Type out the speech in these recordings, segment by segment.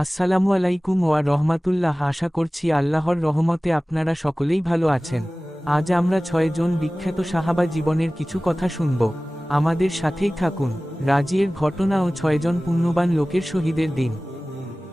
আসসালামু আলাইকুম ওয়া রহমাতুল্লাহ, আশা করছি আল্লাহর রহমতে আপনারা সকলেই ভালো আছেন। আজ আমরা ছয়জন বিখ্যাত সাহাবা জীবনের কিছু কথা শুনব। আমাদের সাথেই থাকুন। রাজিয়ের ঘটনা ও ছয়জন পুণ্যবান লোকের শহীদের দিন।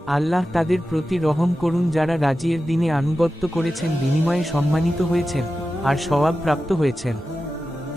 আল্লাহ তাদের প্রতি রহম করুন যারা রাজিয়ের দিনে আনুগত্য করেছেন, বিনিময়ে সম্মানিত হয়েছেন, আর সওয়াব প্রাপ্ত হয়েছেন।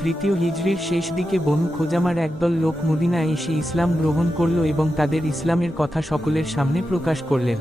তৃতীয় হিজড়ির শেষ দিকে বনু খোজামার একদল লোক মদিনায় এসে ইসলাম গ্রহণ করল এবং তাদের ইসলামের কথা সকলের সামনে প্রকাশ করলেন।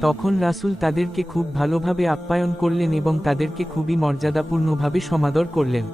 তখন রাসূল তাদেরকে খুব ভালোভাবে আপ্যায়ন করলেন এবং তাদেরকে খুবই মর্যাদাপূর্ণভাবে সমাদর করলেন।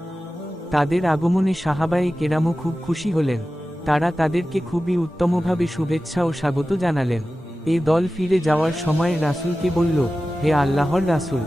তাদের আগমনে সাহাবায়ে কেরামও খুব খুশি হলেন। তারা তাদেরকে খুবই উত্তমভাবে শুভেচ্ছা ও স্বাগত জানালেন। এ দল ফিরে যাওয়ার সময় রাসূলকে বলল, হে আল্লাহর রাসূল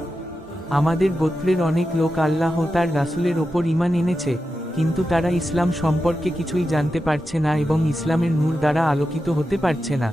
আমাদের গোত্রের অনেক লোক আল্লাহ তার রাসূলের ওপর ঈমান এনেছে, কিন্তু তারা ইসলাম সম্পর্কে কিছুই জানতে পারছে না এবং ইসলামের নূর দ্বারা আলোকিত হতে পারছে না।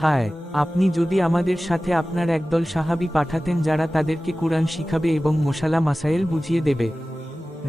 হায়, আপনি যদি আমাদের সাথে আপনার একদল সাহাবী পাঠাতেন যারা তাদেরকে কুরআন শিখাবে এবং মশালা মাসাইল বুঝিয়ে দেবে।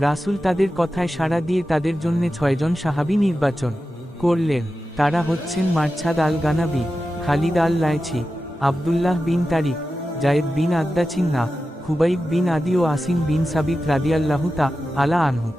রাসূল তাদের কথায় সাড়া দিয়ে তাদের জন্য ছয়জন সাহাবী নির্বাচন করলেন। তারা হচ্ছেন মারছাদ আল গানাবি খালিদ আল লাইছি আবদুল্লাহ বিন তারিক, জায়েদ বিন আদ্দা চিন্না খুবাইব বিন আদি ও আসিম বিন সাবিত রাদিয়াল্লাহু তা আলা আনহু।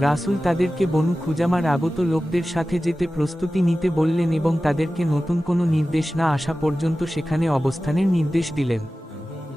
রাসূল তাদেরকে বনু খুজামার আগত লোকদের সাথে যেতে প্রস্তুতি নিতে বললেন এবং তাদেরকে নতুন কোনো নির্দেশ না আসা পর্যন্ত সেখানে অবস্থানের নির্দেশ দিলেন।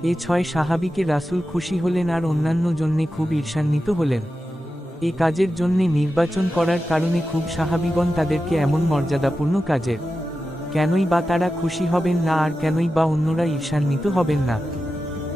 এ ছয় সাহাবিকে রাসূল খুশি হলেন আর অন্যান্য জন্যে খুব ঈর্ষান্বিত হলেন। এ কাজের জন্যে নির্বাচন করার কারণে খুব সাহাবিগণ তাদেরকে এমন মর্যাদাপূর্ণ কাজের। কেনই বা তারা খুশি হবেন না আর কেনই বা অন্যরা ঈর্ষান্বিত হবেন না।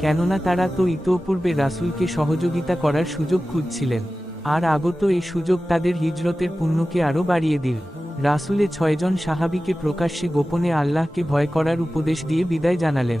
কেননা তারা তো ইতোপূর্বে রাসূলকে সহযোগিতা করার সুযোগ খুঁজছিলেন। আর আগত এই সুযোগ তাদের হিজরতের পুণ্যকে আরও বাড়িয়ে দিল। রাসূলে ছয়জন সাহাবীকে প্রকাশ্যে গোপনে আল্লাহকে ভয় করার উপদেশ দিয়ে বিদায় জানালেন।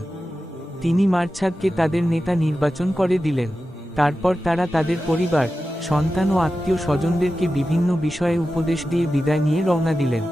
তিনি মারছাদকে তাদের নেতা নির্বাচন করে দিলেন। তারপর তারা তাদের পরিবার, সন্তান ও আত্মীয় স্বজনদেরকে বিভিন্ন বিষয়ে উপদেশ দিয়ে বিদায় নিয়ে রওনা দিলেন।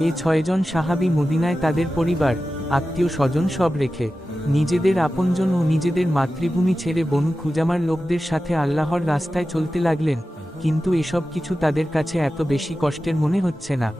এ ছয়জন সাহাবী মদিনায় তাদের পরিবার, আত্মীয় স্বজন সব রেখে নিজেদের আপনজন ও নিজেদের মাতৃভূমি ছেড়ে বনু খুজামার লোকদের সাথে আল্লাহর রাস্তায় চলতে লাগলেন, কিন্তু এসব কিছু তাদের কাছে এত বেশি কষ্টের মনে হচ্ছে না।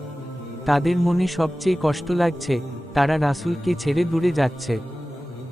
তাদের মনে সবচেয়ে কষ্ট লাগছে, তারা রাসূলকে ছেড়ে দূরে যাচ্ছে।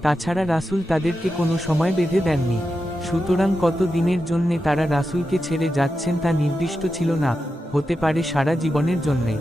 তাছাড়া রাসূল তাদেরকে কোনো সময় বেঁধে দেননি। সুতরাং কত দিনের জন্যে তারা রাসূলকে ছেড়ে যাচ্ছেন তা নির্দিষ্ট ছিল না, হতে পারে সারা জীবনের জন্যে।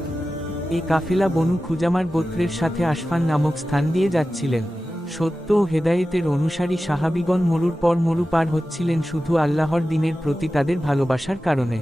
এ কাফিলা বনু খুজামার গোত্রের সাথে আশফান নামক স্থান দিয়ে যাচ্ছিলেন। সত্য ও হেদায়েতের অনুসারী সাহাবিগণ মরুর পর মরু পার হচ্ছিলেন শুধু আল্লাহর দিনের প্রতি তাদের ভালোবাসার কারণে।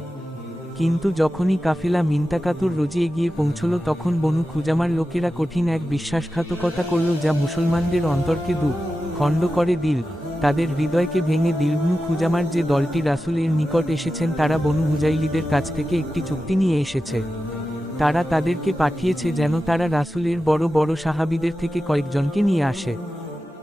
কিন্তু যখনই কাফিলা মিন্তাকাতুর রোজে এগিয়ে পৌঁছল, তখন বনু খুজামার লোকেরা কঠিন এক বিশ্বাসঘাতকতা করল যা মুসলমানদের অন্তরকে দু খণ্ড করে দিল। তাদের হৃদয়কে ভেঙে দিলবনু খুজামার যে দলটি রাসুলের নিকট এসেছেন, তারা বনু হুজাইলিদের কাছ থেকে একটি চুক্তি নিয়ে এসেছে। তারা তাদেরকে পাঠিয়েছে যেন তারা রাসূলের বড় বড় সাহাবিদের থেকে কয়েকজনকে নিয়ে আসে।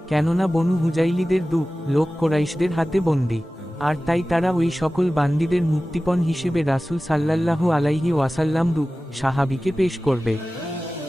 কেননা বনু হুজাইলিদের দু, লোক কোরাইশদের হাতে বন্দী। আর তাই তারা ওই সকল বান্দিদের মুক্তিপণ হিসেবে রাসূল সাল্লাল্লাহু আলাইহি ওয়াসাল্লাম দু, সাহাবিকে পেশ করবে।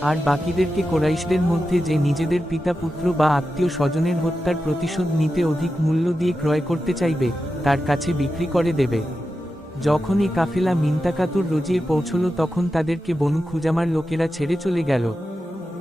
আর বাকিদেরকে কোরাইশদের মধ্যে যে নিজেদের পিতা পুত্র বা আত্মীয় স্বজনের হত্যার প্রতিশোধ নিতে অধিক মূল্য দিয়ে ক্রয় করতে চাইবে, তার কাছে বিক্রি করে দেবে। যখন এই কাফিলা মিন্তাকাতুর রোজিয়ে পৌঁছল, তখন তাদেরকে বনু খুজামার লোকেরা ছেড়ে চলে গেল।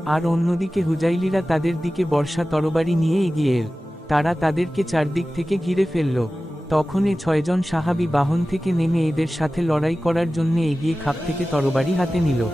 আর অন্যদিকে হুজাইলিরা তাদের দিকে বর্ষা তরবারি নিয়ে এগিয়ে এল। তারা তাদেরকে চারদিক থেকে ঘিরে ফেলল। তখন এ ছয়জন সাহাবি বাহন থেকে নেমে এদের সাথে লড়াই করার জন্য এগিয়ে খাপ থেকে তরবারি হাতে নিল।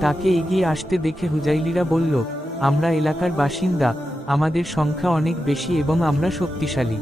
তাকে এগিয়ে আসতে দেখে হুজাইলিরা বলল, আমরা এলাকার বাসিন্দা, আমাদের সংখ্যা অনেক বেশি এবং আমরা শক্তিশালী।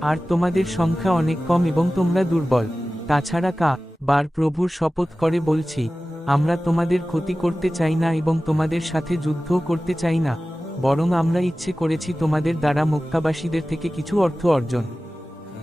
আর তোমাদের সংখ্যা অনেক কম এবং তোমরা দুর্বল। তাছাড়া কা, বার প্রভুর শপথ করে বলছি, আমরা তোমাদের ক্ষতি করতে চাই না এবং তোমাদের সাথে যুদ্ধও করতে চাই না, বরং আমরা ইচ্ছে করেছি তোমাদের দ্বারা মক্কাবাসীদের থেকে কিছু অর্থ অর্জন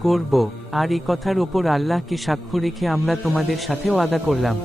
করব। আর এ কথার ওপর আল্লাহকে সাক্ষ্য রেখে আমরা তোমাদের সাথেও আদা করলাম।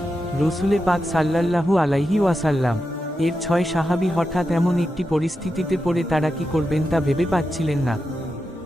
রসুলে পাক সাল্লাল্লাহু আলাইহি ওয়াসাল্লাম, এর ছয় সাহাবি হঠাৎ এমন একটি পরিস্থিতিতে পড়ে তারা কি করবেন তা ভেবে পাচ্ছিলেন না।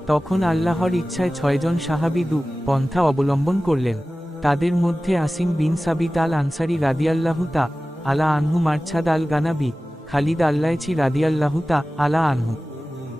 তখন আল্লাহর ইচ্ছায় ছয়জন সাহাবি দু পন্থা অবলম্বন করলেন। তাদের মধ্যে আসিম বিন সাবিত আল আনসারি রাদিয়াল্লাহু তা, আলা আনহু মারছাদ আল গানাবি খালিদ আল্লাহচি রাদিয়াল্লাহু তা, আলা আনহু।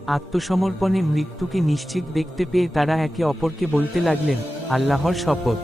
আত্মসমর্পণে মৃত্যুকে নিশ্চিত দেখতে পেয়ে তারা একে অপরকে বলতে লাগলেন, আল্লাহর শপথ।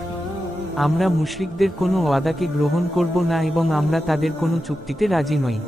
আমরা মুশরিকদের কোনো ওয়াদাকে গ্রহণ করব না এবং আমরা তাদের কোনো চুক্তিতে রাজি নই।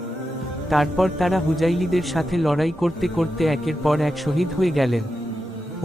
তারপর তারা হুজাইলিদের সাথে লড়াই করতে করতে একের পর এক শহীদ হয়ে গেলেন।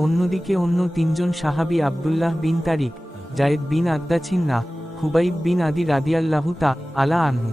অন্যদিকে অন্য তিনজন সাহাবি আবদুল্লাহ বিন তারিক, জায়েদ বিন আদ্দাছিন্না খুবাইব বিন আদি রাদিয়াল্লাহু তা আলা আনহু।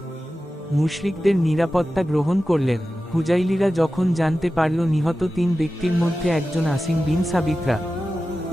মুশরিকদের নিরাপত্তা গ্রহণ করলেন। হুজাইলিরা যখন জানতে পারল নিহত তিন ব্যক্তির মধ্যে একজন আসিম বিন সাবিত্রা,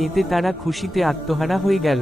এতে তারা খুশিতে আত্মহারা হয়ে গেল।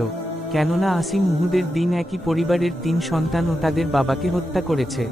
কেননা আসিম মুহুদের দিন একই পরিবারের তিন সন্তান ও তাদের বাবাকে হত্যা করেছে।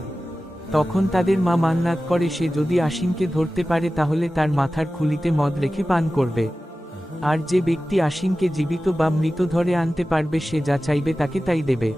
তখন তাদের মা মান্নাত করে, সে যদি আসিমকে ধরতে পারে, তাহলে তার মাথার খুলিতে মদ রেখে পান করবে। আর যে ব্যক্তি আসিমকে জীবিত বা মৃত ধরে আনতে পারবে সে যা চাইবে তাকে তাই দেবে।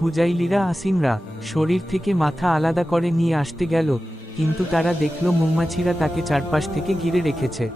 হুজাইলিরা আসিমরা শরীর থেকে মাথা আলাদা করে নিয়ে আসতে গেল, কিন্তু তারা দেখল মৌমাছিরা তাকে চারপাশ থেকে ঘিরে রেখেছে।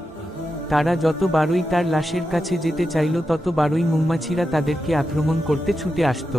তারা যত বারোই তার লাশের কাছে যেতে চাইল, তত বারোই মৌমাছিরা তাদেরকে আক্রমণ করতে ছুটে আসত।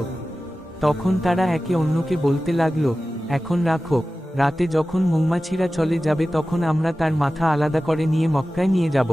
তখন তারা একে অন্যকে বলতে লাগল, এখন রাখো, রাতে যখন মৌমাছিরা চলে যাবে তখন আমরা তার মাথা আলাদা করে নিয়ে মক্কায় নিয়ে যাব।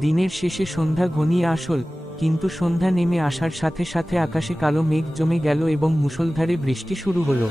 দিনের শেষে সন্ধ্যা ঘনিয়ে আসল, কিন্তু সন্ধ্যা নেমে আসার সাথে সাথে আকাশে কালো মেঘ জমে গেল এবং মুষলধারে বৃষ্টি শুরু হলো।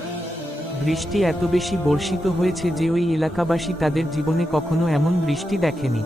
বৃষ্টি এত বেশি বর্ষিত হয়েছে যে ওই এলাকাবাসী তাদের জীবনে কখনো এমন বৃষ্টি দেখেনি।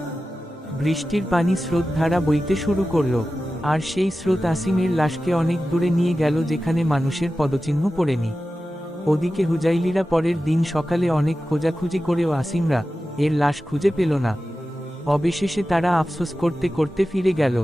বৃষ্টির পানি স্রোতধারা বইতে শুরু করল, আর সেই স্রোত আসিমের লাশকে অনেক দূরে নিয়ে গেল যেখানে মানুষের পদচিহ্ন পড়েনি। ওদিকে হুজাইলিরা পরের দিন সকালে অনেক খোঁজাখুঁজি করেও আসিমরা এর লাশ খুঁজে পেল না। অবশেষে তারা আফসোস করতে করতে ফিরে গেল।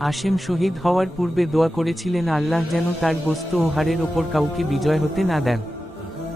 আসেম শহীদ হওয়ার পূর্বে দোয়া করেছিলেন, আল্লাহ যেন তার বস্তু ও হারের ওপর কাউকে বিজয় হতে না দেন।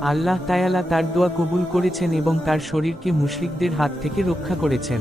আল্লাহ তায়ালা তার দোয়া কবুল করেছেন এবং তার শরীরকে মুশরিকদের হাত থেকে রক্ষা করেছেন।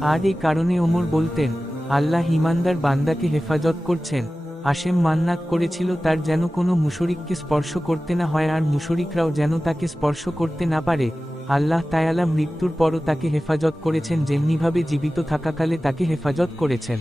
আর এই কারণে ওমর বলতেন, আল্লাহ হিমানদার বান্দাকে হেফাজত করছেন। আসেম মান্নাত করেছিল তার যেন কোনো মুশরিককে স্পর্শ করতে না হয় আর মুশরিকরাও যেন তাকে স্পর্শ করতে না পারে। আল্লাহ তায়ালা মৃত্যুর পরও তাকে হেফাজত করেছেন যেমনিভাবে জীবিত থাকাকালে তাকে হেফাজত করেছেন।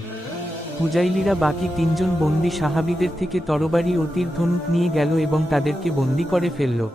হুজাইলিরা বাকি তিনজন বন্দি সাহাবিদের থেকে তরবারি ও তীর ধনুক নিয়ে গেল এবং তাদেরকে বন্দি করে ফেলল।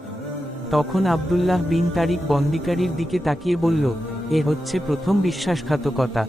তখন আবদুল্লাহ বিন তারিক বন্দিকারীর দিকে তাকিয়ে বলল, এ হচ্ছে প্রথম বিশ্বাসঘাতকতা।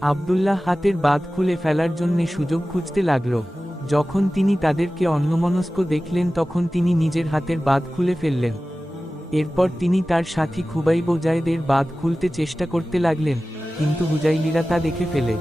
আবদুল্লাহ হাতের বাঁধ খুলে ফেলার জন্য সুযোগ খুঁজতে লাগল। যখন তিনি তাদেরকে অন্যমনস্ক দেখলেন তখন তিনি নিজের হাতের বাঁধ খুলে ফেললেন। এরপর তিনি তার সাথী খুবাই বোজায়েদের বাঁধ খুলতে চেষ্টা করতে লাগলেন, কিন্তু হুজাইলিরা তা দেখে ফেলে।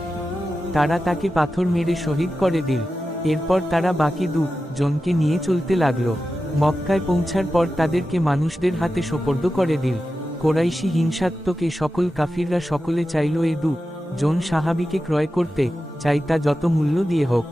তারা তাকে পাথর মেরে শহীদ করে দিল। এরপর তারা বাকি দু জনকে নিয়ে চলতে লাগল। মক্কায় পৌঁছার পর তাদেরকে মানুষদের হাতে সোপর্দ করে দিল। কোরাইশি হিংসাত্মকে সকল কাফিররা সকলে চাইল এ দু জন সাহাবিকে ক্রয় করতে, চাই তা যত মূল্য দিয়ে হোক।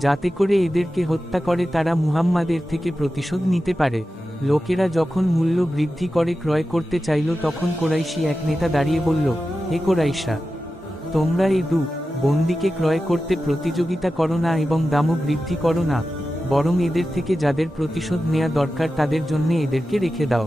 যাতে করে এদেরকে হত্যা করে তারা মুহাম্মাদের থেকে প্রতিশোধ নিতে পারে। লোকেরা যখন মূল্য বৃদ্ধি করে ক্রয় করতে চাইল, তখন কোরাইশি এক নেতা দাঁড়িয়ে বলল, হে কোরাইশা, তোমরা এ দু বন্দিকে ক্রয় করতে প্রতিযোগিতা করো না এবং দামও বৃদ্ধি করো না, বরং এদের থেকে যাদের প্রতিশোধ নেয়া দরকার তাদের জন্য এদেরকে রেখে দাও।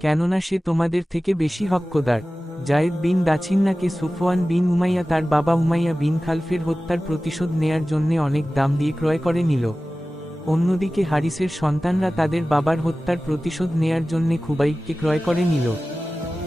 কেননা সে তোমাদের থেকে বেশি হক্কদার জায়েদ বিন দাছিন্নাকে সুফওয়ান বিন উমাইয়া তার বাবা উমাইয়া বিন খালফের হত্যার প্রতিশোধ নেয়ার জন্য অনেক দাম দিয়ে ক্রয় করে নিল। অন্যদিকে হারিসের সন্তানরা তাদের বাবার হত্যার প্রতিশোধ নেয়ার জন্য খুবাইবকে ক্রয় করে নিল।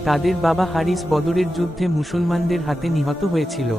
তাদের বাবা হারিস বদরের যুদ্ধে মুসলমানদের হাতে নিহত হয়েছিল।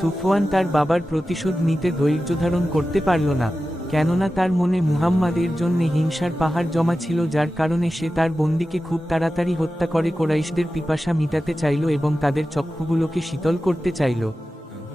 সুফওয়ান তার বাবার প্রতিশোধ নিতে ধৈর্য ধারণ করতে পারল না, কেননা তার মনে মুহাম্মাদের জন্য হিংসার পাহাড় জমা ছিল যার কারণে সে তার বন্দিকে খুব তাড়াতাড়ি হত্যা করে কোরাইশদের পিপাসা মিটাতে চাইল এবং তাদের চক্ষুগুলোকে শীতল করতে চাইল।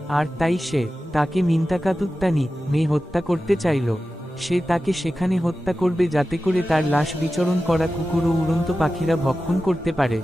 আর তাই সে, তাকে মিন্তাকাতুত্তানি, মেয়ে হত্যা করতে চাইল। সে তাকে সেখানে হত্যা করবে যাতে করে তার লাশ বিচরণ করা কুকুর ও উড়ন্ত পাখিরা ভক্ষণ করতে পারে।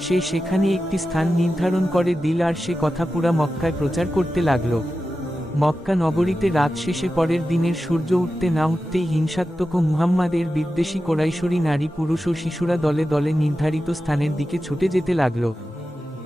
সে সেখানে একটি স্থান নির্ধারণ করে দিল আর সে কথা পুরা মক্কায় প্রচার করতে লাগল। মক্কা নগরীতে রাত শেষে পরের দিনের সূর্য উঠতে না উঠতেই হিংসাত্মক মুহাম্মাদের বিদ্বেষী কোরাইশরী নারী, পুরুষ ও শিশুরা দলে দলে নির্ধারিত স্থানের দিকে ছুটে যেতে লাগল।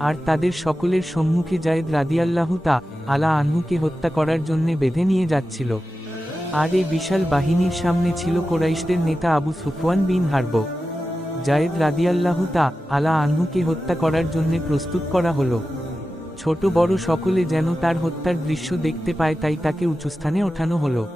আর তাদের সকলের সম্মুখে জায়েদ রাদিয়াল্লাহু তা আলা আনহুকে হত্যা করার জন্য বেঁধে নিয়ে যাচ্ছিল। আর এই বিশাল বাহিনীর সামনে ছিল কোরাইশদের নেতা আবু সুফওয়ান বিন হারব। জায়েদ রাদিয়াল্লাহু তা আলা আনহুকে হত্যা করার জন্য প্রস্তুত করা হলো। ছোট বড় সকলে যেন তার হত্যার দৃশ্য দেখতে পায় তাই তাকে উঁচুস্থানে ওঠানো হলো।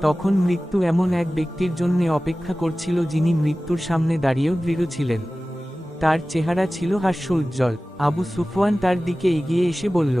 তখন মৃত্যু এমন এক ব্যক্তির জন্য অপেক্ষা করছিল যিনি মৃত্যুর সামনে দাঁড়িয়েও দৃঢ় ছিলেন। তার চেহারা ছিল হাস্য উজ্জ্বল আবু সুফওয়ান তার দিকে এগিয়ে এসে বলল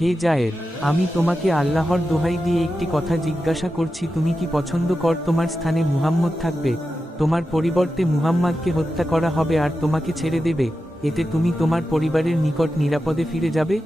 হে জায়েদ আমি তোমাকে আল্লাহর দোহাই দিয়ে একটি কথা জিজ্ঞাসা করছি, তুমি কি পছন্দ কর তোমার স্থানে মুহাম্মদ থাকবে? তোমার পরিবর্তে মুহাম্মাদকে হত্যা করা হবে আর তোমাকে ছেড়ে দেবে, এতে তুমি তোমার পরিবারের নিকট নিরাপদে ফিরে যাবে?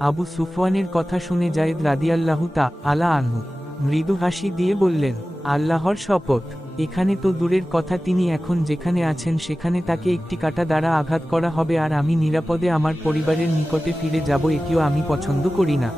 আবু সুফওয়ানের কথা শুনে জায়েদ রাদিয়াল্লাহু তা, আলা আনহু, মৃদু হাসি দিয়ে বললেন, আল্লাহর শপথ। এখানে তো দূরের কথা, তিনি এখন যেখানে আছেন সেখানে তাকে একটি কাটা দ্বারা আঘাত করা হবে আর আমি নিরাপদে আমার পরিবারের নিকটে ফিরে যাব, এটিও আমি পছন্দ করি না।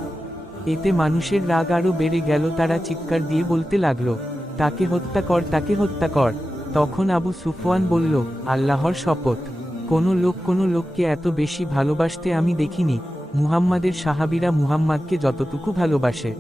এতে মানুষের রাগ আরও বেড়ে গেল, তারা চিৎকার দিয়ে বলতে লাগল, তাকে হত্যা কর, তাকে হত্যা কর। তখন আবু সুফওয়ান বলল, আল্লাহর শপথ। কোনো লোক, কোনো লোককে এত বেশি ভালোবাসতে আমি দেখিনি। মুহাম্মাদের সাহাবিরা মুহাম্মাদকে যতটুকু ভালোবাসে।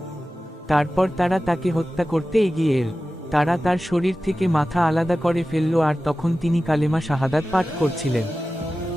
তারপর তারা তাকে হত্যা করতে এগিয়ে এল। তারা তার শরীর থেকে মাথা আলাদা করে ফেলল আর তখন তিনি কালেমা শাহাদাত পাঠ করছিলেন।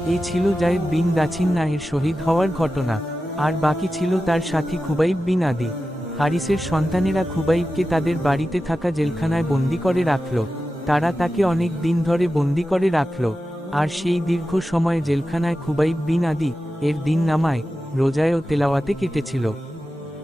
এই ছিল জায়েদ বিন দাছিন্না এর শহীদ হওয়ার ঘটনা। আর বাকি ছিল তার সাথী খুবাইব বিন আদি। হারিসের সন্তানেরা খুবাইবকে তাদের বাড়িতে থাকা জেলখানায় বন্দি করে রাখল। তারা তাকে অনেক দিন ধরে বন্দি করে রাখল। আর সেই দীর্ঘ সময় জেলখানায় খুবাইব বিন আদি এর দিন নামায় রোজায় ও তেলাওয়াতে কেটেছিল।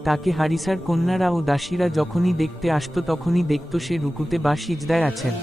তাকে হারিসার কন্যারা ও দাসীরা যখনই দেখতে আসত তখনই দেখত সে রুকুতে বা সিজদায় আছেন।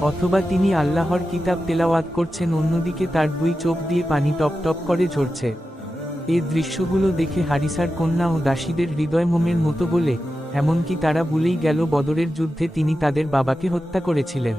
অথবা তিনি আল্লাহর কিতাব তেলাওয়াত করছেন, অন্যদিকে তার দুই চোখ দিয়ে পানি টপ টপ করে ঝরছে। এই দৃশ্যগুলো দেখে হারিসার কন্যা ও দাসীদের হৃদয় মোমের মতো বলে, এমনকি তারা ভুলেই গেল বদরের যুদ্ধে তিনি তাদের বাবাকে হত্যা করেছিলেন।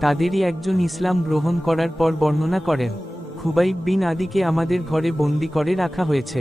তাদেরই একজন ইসলাম গ্রহণ করার পর বর্ণনা করেন, খুবাইব বিন আদিকে আমাদের ঘরে বন্দি করে রাখা হয়েছে।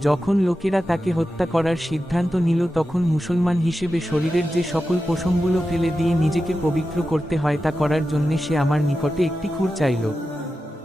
যখন লোকেরা তাকে হত্যা করার সিদ্ধান্ত নিল তখন মুসলমান হিসেবে শরীরের যে সকল পোষণগুলো ফেলে দিয়ে নিজেকে পবিত্র করতে হয় তা করার জন্যে সে আমার নিকটে একটি খুর চাইল।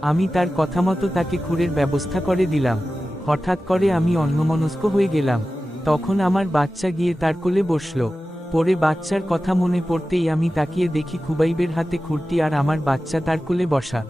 আমি তার কথা মতো তাকে খুরের ব্যবস্থা করে দিলাম। হঠাৎ করে আমি অন্যমনস্ক হয়ে গেলাম। তখন আমার বাচ্চা গিয়ে তার কোলে বসল। পরে বাচ্চার কথা মনে পড়তেই আমি তাকিয়ে দেখি খুবাইবের হাতে খুরটি আর আমার বাচ্চা তার কোলে বসা।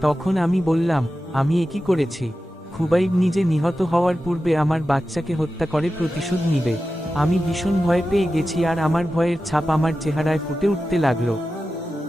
তখন আমি বললাম, আমি একই করেছি? খুবাইব নিজে নিহত হওয়ার পূর্বে আমার বাচ্চাকে হত্যা করে প্রতিশোধ নিবে। আমি ভীষণ ভয় পেয়ে গেছি আর আমার ভয়ের ছাপ আমার চেহারায় ফুটে উঠতে লাগল।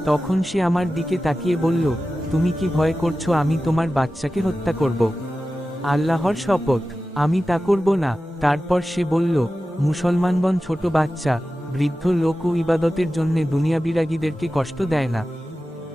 তখন সে আমার দিকে তাকিয়ে বলল, তুমি কি ভয় করছ? আমি তোমার বাচ্চাকে হত্যা করব। আল্লাহর শপথ। আমি তা করব না। তারপর সে বলল, মুসলমানগণ ছোট বাচ্চা, বৃদ্ধ লোক ও ইবাদতের জন্যে দুনিয়া বিরাগীদেরকে কষ্ট দেয় না।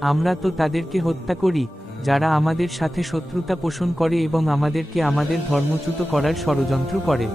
আমরা তো তাদেরকে হত্যা করি যারা আমাদের সাথে শত্রুতা পোষণ করে এবং আমাদেরকে আমাদের ধর্মচ্যুত করার ষড়যন্ত্র করে।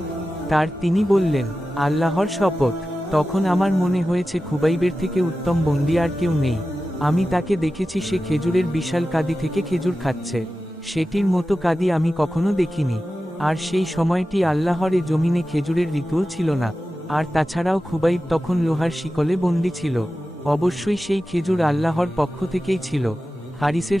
তার তিনি বললেন, আল্লাহর শপথ। তখন আমার মনে হয়েছে খুবাইবের থেকে উত্তম বন্দি আর কেউ নেই। আমি তাকে দেখেছি, সে খেজুরের বিশাল কাদি থেকে খেজুর খাচ্ছে। সেটির মতো কাদি আমি কখনো দেখিনি। আর সেই সময়টি আল্লাহর এ জমিনে খেজুরের ঋতুও ছিল না। আর তাছাড়াও খুবাইব তখন লোহার শিকলে বন্দি ছিল। অবশ্যই সেই খেজুর আল্লাহর পক্ষ থেকেই ছিল। হারিসের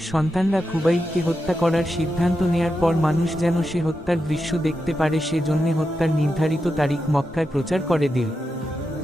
সন্তানরা খুবাইবকে হত্যা করার সিদ্ধান্ত নেয়ার পর মানুষ যেন সে হত্যার দৃশ্য দেখতে পারে সেজন্য হত্যার নির্ধারিত তারিখ মক্কায় প্রচার করে দিল।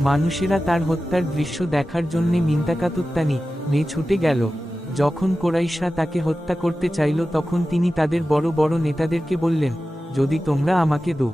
মানুষেরা তার হত্যার দৃশ্য দেখার জন্যে মিন্তাকাতুত্তানি মেয়ে ছুটে গেল। যখন কোরাইশরা তাকে হত্যা করতে চাইল তখন তিনি তাদের বড় বড় নেতাদেরকে বললেন, যদি তোমরা আমাকে দো,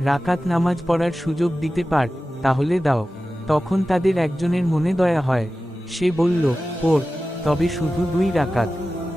রাকাত নামাজ পড়ার সুযোগ দিতে পার, তাহলে দাও। তখন তাদের একজনের মনে দয়া হয়। সে বলল, পড়। তবে শুধু দুই রাকাত।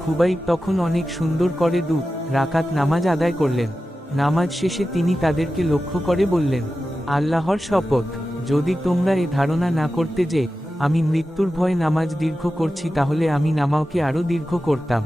খুবাইব তখন অনেক সুন্দর করে দু রাকাত নামাজ আদায় করলেন। নামাজ শেষে তিনি তাদেরকে লক্ষ্য করে বললেন, আল্লাহর শপথ, যদি তোমরা এ ধারণা না করতে যে, আমি মৃত্যুর ভয়ে নামাজ দীর্ঘ করছি তাহলে আমি নামাওকে আরও দীর্ঘ করতাম।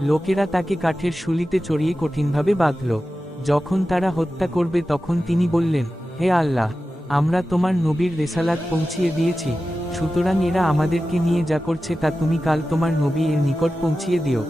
লোকেরা তাকে কাঠের শুলিতে চড়িয়ে কঠিনভাবে বাঁধল। যখন তারা হত্যা করবে তখন তিনি বললেন, হে আল্লাহ, আমরা তোমার নবীর রেসালাত পৌঁছিয়ে দিয়েছি। সুতরাং এরা আমাদেরকে নিয়ে যা করছে তা তুমি কাল তোমার নবী এর নিকট পৌঁছিয়ে দিও।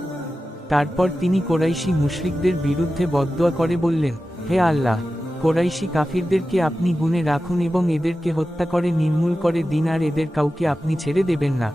তারপর তিনি কোরাইশি মুশরিকদের বিরুদ্ধে বদদোয়া করে বললেন, হে আল্লাহ, কোরাইশি কাফিরদেরকে আপনি গুণে রাখুন এবং এদেরকে হত্যা করে, নির্মূল করে দিন আর এদের কাউকে আপনি ছেড়ে দেবেন না।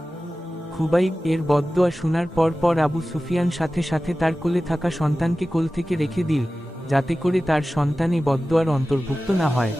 খুবাইব এর বদদোয়া শোনার পর পর আবু সুফিয়ান সাথে সাথে তার কোলে থাকা সন্তানকে কোল থেকে রেখে দিল, যাতে করে তার সন্তান এ বদদোয়ার অন্তর্ভুক্ত না হয়।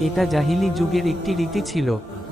এটা জাহিলি যুগের একটি রীতি ছিল।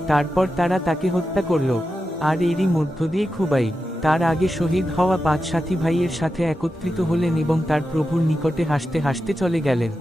তারপর তারা তাকে হত্যা করল। আর এরই মধ্য দিয়ে খুবাই, তার আগে শহীদ হওয়া পাঁচ সাথী ভাইয়ের সাথে একত্রিত হলেন এবং তার প্রভুর নিকটে হাসতে হাসতে চলে গেলেন।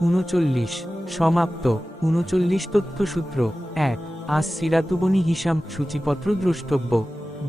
উনচল্লিশ, সমাপ্ত। উনচল্লিশ তথ্যসূত্র এক, আজ সিরাতুবনি হিসাম সূচিপত্র দ্রষ্টব্য।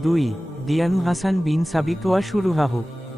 দুই, দিয়ানু হাসান বিন সাবিত ওয়া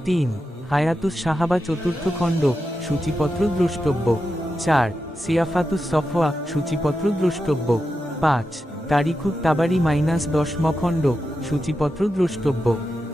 তিন, হায়াতুস সাহাবা চতুর্থ খণ্ড, সূচিপত্র দ্রষ্টব্য। চার, সিয়াফাতুস সফওয়া, সূচিপত্র দ্রষ্টব্য। পাঁচ তারিখুত তাবারি মাইনাস দশ মখণ্ড, সূচিপত্র দ্রষ্টব্য।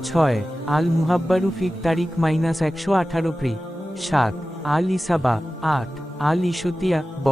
ছয়, আল মুহাব্বারু ফিক তারিখ মাইনাস একশো আঠারো প্রি। সাত, আল ইসাবা। আট, আল ইসতিয়া, ব।